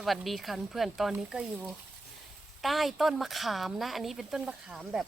สวัสดีค่ะเพื่อนตอนนี้ก็อยู่ ใต้ต้นมะขามนะ อันนี้เป็นต้นมะขามแบบ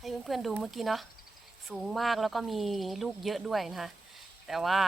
ให้เพื่อนๆดูเมื่อกี้เนาะสูงมากแล้วก็มีลูกเยอะด้วยนะคะแต่ว่า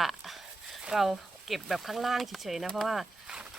เราเก็บแบบข้างล่างเฉยๆนะเพราะว่า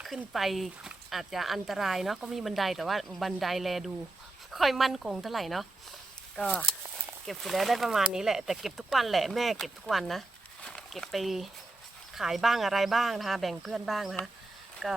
ขึ้นไปอาจจะอันตรายเนาะก็มีบันไดแต่ว่าบันไดแลดูค่อยมั่นคงเท่าไหร่เนาะก็เก็บเสร็จแล้วได้ประมาณนี้แหละ แต่เก็บทุกวันแหละแม่เก็บทุกวันนะ เก็บไปขายบ้างอะไรบ้างนะคะแบ่งเพื่อนบ้างนะคะก็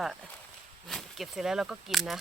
เก็บเสร็จแล้วเราก็กินนะ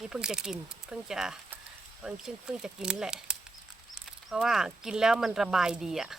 นี่เพิ่งจะกิน เพิ่งจะเพิ่งเพิ่งจะกินแหละ เพราะว่ากินแล้วมันระบายดีอะ่ะ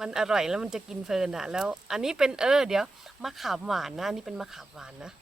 มันอร่อยแล้วมันจะกินเพลินอะ่ะ แล้ว อันนี้เป็นเออ เดี๋ยวมะขามหวานนะอันนี้เป็นมะขามหวานนะ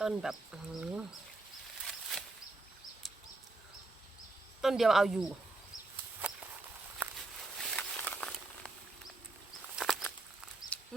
ต้นแบบต้นเดียวเอาอยู่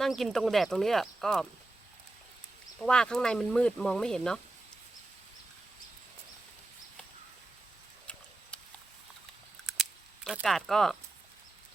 นั่งกินตรงแดดตรงนี้อะก็ เพราะว่าข้างในมันมืดมองไม่เห็นเนาะอากาศก็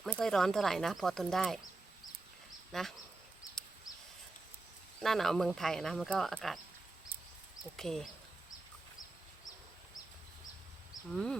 ไม่ค่อยร้อนเท่าไหร่นะ พอทนได้นะหน้าหนาวเมืองไทยนะมันก็อากาศ โอเค อืม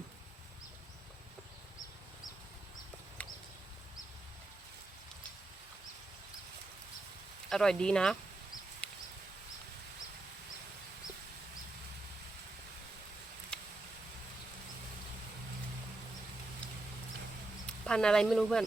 อร่อยดีนะ พันธุ์อะไรไม่รู้เพื่อน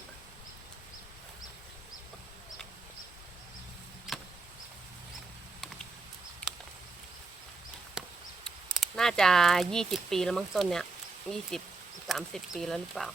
น่าจะยี่สิบปีแล้วมั้งต้นเนี้ยยี่สิบสามสิบปีแล้วหรือเปล่า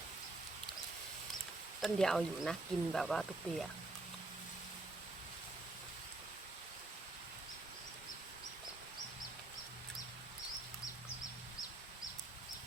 ต้นเดียวเอาอยู่นะ กินแบบว่าทุกปีอะ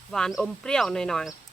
หวานอมเปรี้ยวหน่อยๆ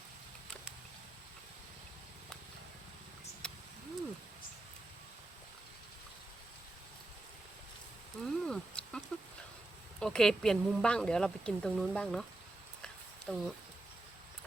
อืม โอ เค เปลี่ยนมุมบ้าง เดี๋ยวเราไปกินตรงนู้นบ้างเนาะตรง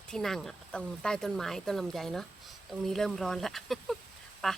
ที่นั่งอะตรงใต้ต้นไม้ต้นลำไยเนาะตรงนี้เริ่มร้อนแล้วไปะ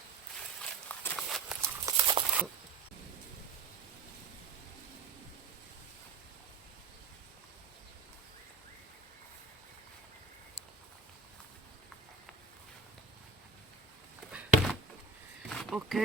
โอเค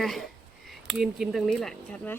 ยืนกินตรงนี้แหละ ชัดไหม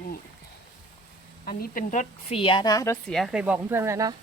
นี่อันนี้เป็นรถเสียนะ รถเสียเคยบอกเพื่อนแล้วเนาะ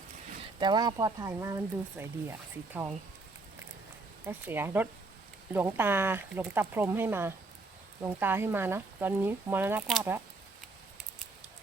แต่ว่าพอถ่ายมามันดูสวยดีอะสีทอง รถเสียรถหลวงตาหลวงตาพรหมให้มา หลวงตาให้มานะ ตอนนี้มรณภาพแล้ว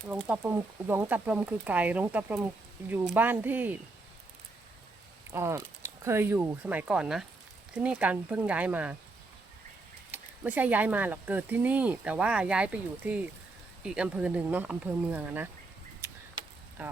หลวงตาพรหมหลวงตาพรหมคือไก่หลวงตาพรหมอยู่บ้านที่เอ่อเคยอยู่สมัยก่อนนะ ที่นี่กันเพิ่งย้ายมา ไม่ใช่ย้ายมาหรอกเกิดที่นี่ แต่ว่าย้ายไปอยู่ที่ อีกอำเภอหนึ่งเนาะอำเภอเมืองนะ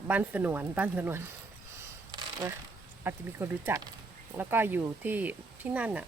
บ้านสนวนบ้านสนวนนะอาจจะมีคนรู้จัก แล้วก็อยู่ที่ที่นั่นอะ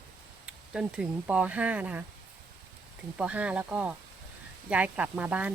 จนถึงป .5 นะคะถึงป .5 แล้วก็ย้ายกลับมาบ้าน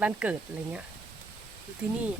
บ้านเกิดอะไรเงี้ยอยู่ที่นี่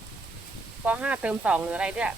ป .5 เติมสองหรืออะไรเนี่ย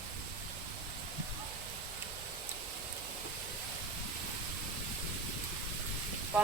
ป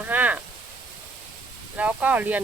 .5 แล้วก็เรียน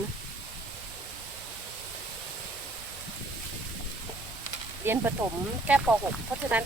เรียนประถมแค่ป .6 เพราะฉะนั้น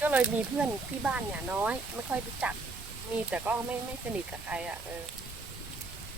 ก็เลยมีเพื่อนที่บ้านเนี่ยน้อย ไม่ค่อยรู้จัก มีแต่ก็ไม่ไม่สนิทกับใครอะเออ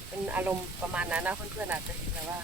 เป็นอารมณ์ประมาณนั้นนะเพื่อนๆอาจจะเห็นแต่ว่า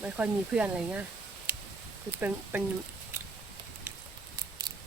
ไม่ค่อยมีเพื่อนอะไรเงี้ยคือเป็นเป็น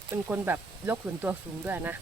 เป็นคนแบบโลกส่วนตัวสูงด้วยนะ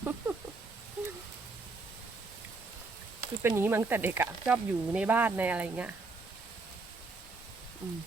คือเป็นอย่างนี้มาตั้งแต่เด็กอะชอบอยู่ในบ้านในอะไรเงี้ย อืม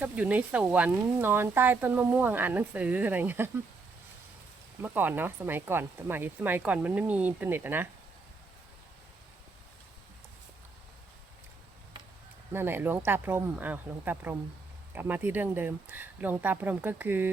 ชอบอยู่ในสวนนอนใต้ต้นมะม่วงอ่านหนังสืออะไรเงี้ยเมื่อก่อนเนาะสมัยก่อนสมัยสมัยก่อนมันไม่มีอินเทอร์เน็ตอะนะนั่นแหละหลวงตาพรมอ้าวหลวงตาพรม กลับมาที่เรื่องเดิม หลวงตาพรมก็คือ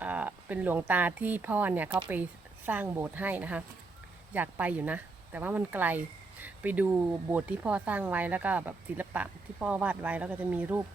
อเป็นหลวงตาที่พ่อเนี่ยเขาไปสร้างโบสถ์ให้นะคะ อยากไปอยู่นะ แต่ว่ามันไกลไปดูโบสถ์ที่พ่อสร้างไว้แล้วก็แบบศิลปะที่พ่อวาดไว้แล้วก็จะมีรูป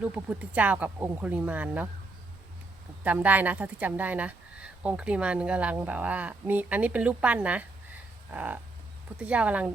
รูปพระพุทธเจ้ากับองคุลิมานเนาะจำได้นะถ้าที่จำได้นะ องค์ครีมานกำลังแบบว่า มีอันนี้เป็นรูปปั้นนะพุทธเจ้ากำลัง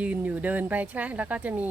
ยืนอยู่เดินไปใช่ไหมแล้วก็จะมี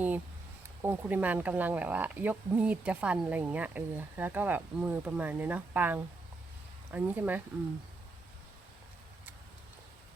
องค์ครีมานกำลังแบบว่า ยกมีดจะฟันอะไรอย่างเงี้ยเออแล้วก็แบบมือประมาณนี้เนาะปาง อันนี้ใช่ไหมอืม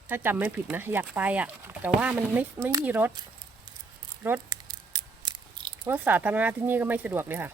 ถ้าจำไม่ผิดนะ อยากไปอะ่ะ แต่ว่ามันไม่ไม่มีรถ รถ รถสาธารณะที่นี่ก็ไม่สะดวกเลยค่ะ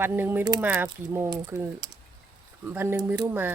วันหนึ่งไม่รู้มากี่โมงคือ วันหนึ่งไม่รู้มา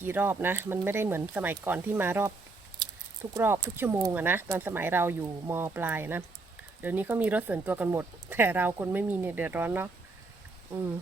กี่รอบนะ มันไม่ได้เหมือนสมัยก่อนที่มารอบทุกรอบทุกชั่วโมงอะนะตอนสมัยเราอยู่มปลายนะเดี๋ยวนี้ก็มีรถส่วนตัวกันหมด แต่เราคนไม่มีเนี่ยเดือดร้อนเนาะอืม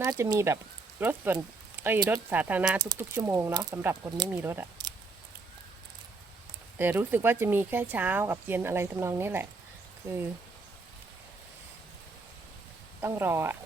น่าจะมีแบบรถส่วนเอ้ยรถสาธารณะทุก ๆ ชั่วโมงเนาะสำหรับคนไม่มีรถอะ แต่รู้สึกว่าจะมีแค่เช้ากับเย็นอะไรทำนองนี้แหละ คือ ต้องรออะ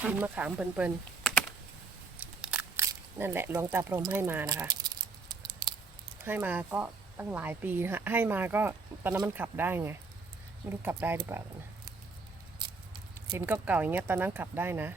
กินมะขามเปินๆ นั่นแหละหลวงตาพรมให้มานะคะ ให้มาก็ ตั้งหลายปีนะฮะให้มาก็ตอนนั้นมันขับได้ไงไม่รู้ขับได้หรือเปล่านะเห็นก็เก่าอย่างเงี้ยตอนนั้นขับได้นะ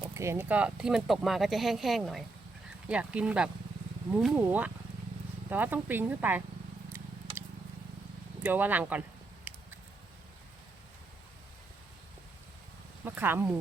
โอเคอันนี้ก็ที่มันตกมาก็จะแห้งๆหน่อย อยากกินแบบหมูหมูอะแต่ว่าต้องปีนขึ้นไป เดี๋ยววันหลังก่อนมะขามหมู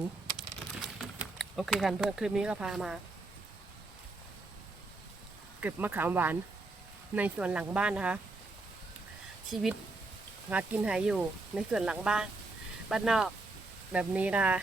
โอเคกันเพื่อนคลิปนี้ก็พามา เก็บมะขามหวานในส่วนหลังบ้านนะคะ ชีวิตหากินหายอยู่ในส่วนหลังบ้าน บ้านนอกแบบนี้นะคะ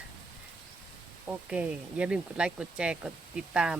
โอเค อย่าลืมกดไลค์ กดแชร์ กดติดตาม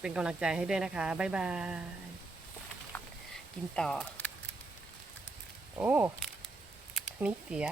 เป็นกำลังใจให้ด้วยนะคะ บ๊ายบาย กินต่อ โอ้ นี่เสีย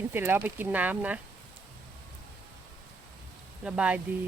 กินเสร็จแล้วไปกินน้ำนะ ระบายดี